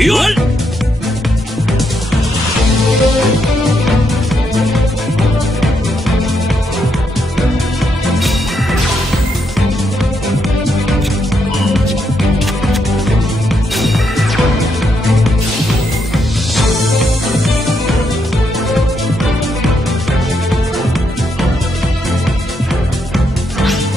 듀얼